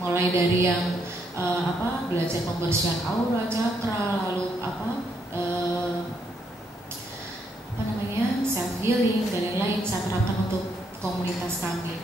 mulai dari yang uh, apa belajar pembersihan aura cakra lalu apa uh, apa namanya self healing dan lain-lain saya terapkan untuk komunitas kami.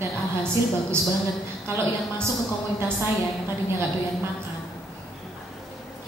Dan alhasil bagus banget. Kalau yang masuk ke komunitas saya yang tadinya nggak doyan makan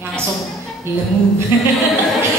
langsung lemu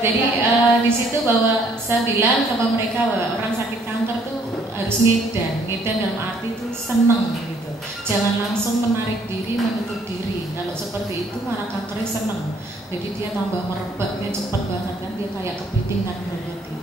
jadi uh, di situ bahwa saya bilang sama mereka bahwa orang sakit kanker tuh harus ngedan ngedan dalam arti itu seneng gitu. Jangan langsung menarik diri menutup diri. Kalau seperti itu malah kankernya seneng. Jadi dia tambah merebaknya cepat banget kan. Dia kayak kepiting kan berarti.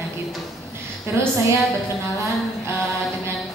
Nah gitu. Terus saya berkenalan uh, dengan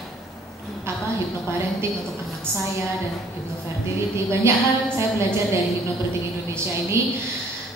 apa hipnoparenting untuk anak saya dan hipnofertility banyak hal saya belajar dari hipnoparenting Indonesia ini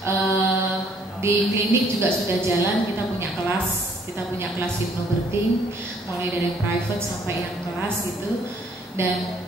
uh, di klinik juga sudah jalan kita punya kelas kita punya kelas hipnoberting mulai dari private sampai yang kelas gitu. Dan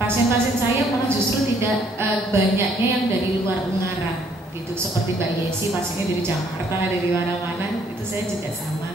pasien-pasien saya malah justru tidak uh, banyaknya yang dari luar Ungaran gitu seperti Mbak Yesi pasiennya dari Jakarta dari mana-mana itu saya juga sama.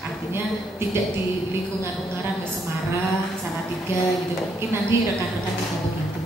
Artinya tidak di lingkungan Ungaran ke Semarang Salatiga gitu mungkin nanti rekan-rekan juga begitu.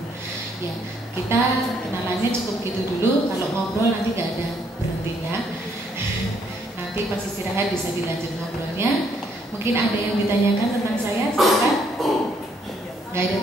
Ya kita kenalannya cukup gitu dulu. Kalau ngobrol nanti gak ada berhentinya. Nanti pas istirahat bisa dilanjut ngobrolnya. Mungkin ada yang ditanyakan tentang saya silakan. Nggak ada?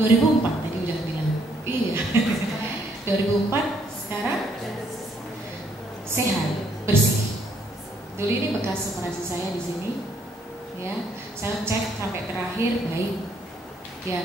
2004 tadi udah bilang. Iya. 2004 sekarang sehat bersih. Dulu ini bekas operasi saya di sini. Ya saya cek sampai terakhir baik ya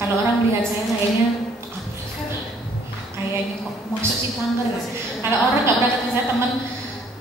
kalau orang melihat saya kayaknya kayaknya kok sih kanker kalau orang nggak pernah ketemu saya teman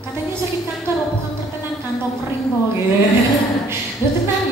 katanya sakit kanker apa kanker tenan kantong kering kok. Gitu. Lu tenang.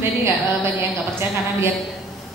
Jadi nggak eh, banyak yang nggak percaya karena lihat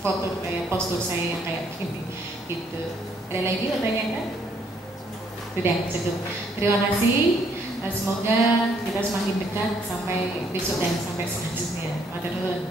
foto kayak postur saya yang kayak gini. Gitu. Ada lagi pertanyaan sudah cukup. Terima kasih. Eh, semoga kita semakin dekat sampai besok dan sampai selanjutnya. Matur nuwun.